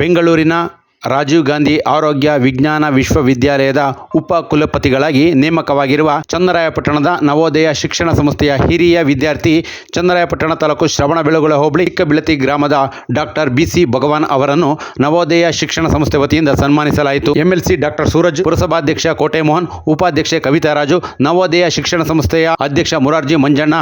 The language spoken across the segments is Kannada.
ಬೆಂಗಳೂರಿನ ರಾಜೀವ್ ಗಾಂಧಿ ಆರೋಗ್ಯ ವಿಜ್ಞಾನ ವಿಶ್ವವಿದ್ಯಾಲಯದ ಉಪ ಕುಲಪತಿಗಳಾಗಿ ನೇಮಕವಾಗಿರುವ ಚಂದ್ರಾಯಪಟ್ಟಣದ ನವೋದಯ ಶಿಕ್ಷಣ ಸಂಸ್ಥೆಯ ಹಿರಿಯ ವಿದ್ಯಾರ್ಥಿ ಚಂದ್ರಾಯಪಟ್ಟಣ ತಾಲೂಕು ಶ್ರವಣಬೆಳಗೊಳ ಹೋಬಳಿ ಚಿಕ್ಕಬಿಳತಿ ಗ್ರಾಮದ ಡಾಕ್ಟರ್ ಬಿಸಿ ಭಗವಾನ್ ಅವರನ್ನು ನವೋದಯ ಶಿಕ್ಷಣ ಸಂಸ್ಥೆ ವತಿಯಿಂದ ಸನ್ಮಾನಿಸಲಾಯಿತು. ಎಂಎಲ್ಸಿ ಡಾಕ್ಟರ್ ಸೂರಜ್, ಪುರಸಭಾಧ್ಯಕ್ಷ ಕೋಟೆಮೋಹನ್, ಉಪಾಧ್ಯಕ್ಷೆ ಕವಿತಾ ರಾಜು, ನವೋದಯ ಶಿಕ್ಷಣ ಸಂಸ್ಥೆಯ ಅಧ್ಯಕ್ಷ ಮುರಾರ್ಜಿ ಮಂಜಣ್ಣ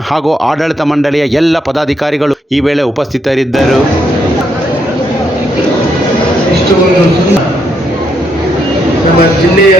ಹಾಗೂ ಆಡಳಿತ ಮಂಡಳಿಯ ಎಲ್ಲ ಪದಾಧಿಕಾರಿಗಳು ಈ ವೇಳೆ ಉಪಸ್ಥಿತರಿದ್ದರು. ನಮ್ಮ ಜಿಲ್ಲೆಯ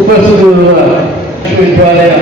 ಉಪಸಚಿವರ ವಿಶ್ವವಿದ್ಯಾಲಯ.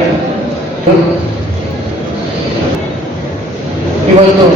ಇವತ್ತು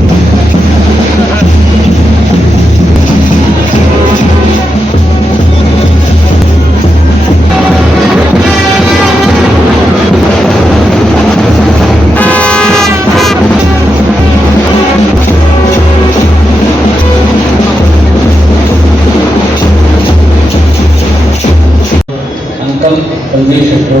ಅ- ಇವರು ಅಂಕಲ್ ಪರಮೇಶ್ವರರು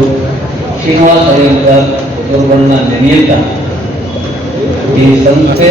ಶ್ರೀನಿವಾಸ ಅಯ್ಯಂಕರ್ ಇವುಗಳನ್ನ ನೆನೆಯುತ್ತಾ ಈ ಸಂಸ್ಥೆ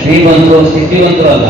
ಶ್ರೀಮಂತರು ಸ್ಥಿತಿವಂತರು ಅಲ್ಲ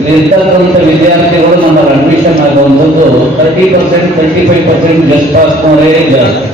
ಇಲ್ಲಿರ್ತಕ್ಕಂಥ ವಿದ್ಯಾರ್ಥಿಗಳು ನಮ್ಮಲ್ಲಿ ಅಡ್ಮಿಷನ್ ಆಗುವಂಥದ್ದು thirty percent thirty five percent just pass ಮಾಡೇ ಜಾಸ್ತಿ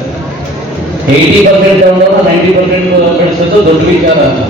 ಏಯ್ಟಿ ಪರ್ಸೆಂಟ್ ಅವರನ್ನು ನೈಂಟಿ ಪರ್ಸೆಂಟ್ ಬೆಳೆಸೋದು ದೊಡ್ಡ ವಿಚಾರ ಅಲ್ಲ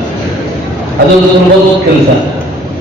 ಅದು ಸುಲಭದ ಕೆಲಸ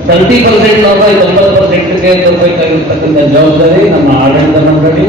ತರ್ಟಿ ಪರ್ಸೆಂಟ್ ಅವ್ರ ತೊಂಬತ್ತು ಪರ್ಸೆಂಟ್ಗೆ ತರಬೇಕಾಗಿರ್ತಕ್ಕಂಥ ಜವಾಬ್ದಾರಿ ನಮ್ಮ ಆಡಳಿತ ಮಂಡಳಿ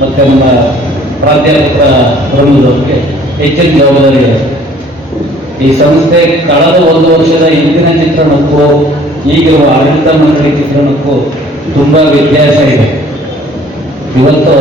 ಮತ್ತು ನಮ್ಮ ಪ್ರಾಧ್ಯಾಪಕರ ಬರುವುದಕ್ಕೆ ಹೆಚ್ಚಿನ ಜವಾಬ್ದಾರಿ ಇದೆ ಈ ಸಂಸ್ಥೆ ಕಳೆದ ಒಂದು ವರ್ಷದ ಹಿಂದಿನ ಚಿತ್ರಣಕ್ಕೂ, ಈಗಿರುವ ಆಡಳಿತ ಮಂಡಳಿ ಚಿತ್ರಣಕ್ಕೂ ತುಂಬಾ ವ್ಯತ್ಯಾಸ ಇದೆ. ಇವತ್ತು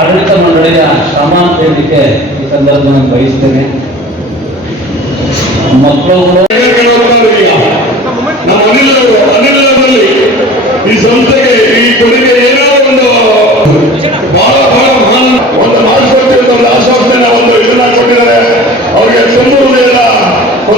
ಆಡಳಿತ ಮಂಡಳಿಯ ಶ್ರಮ ಅಂತ ಹೇಳಲಿಕ್ಕೆ ಈ ನಾನು ಬಯಸ್ತೇನೆ. ಮಕ್ಕಳುಗಳು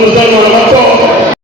చూశారు మనం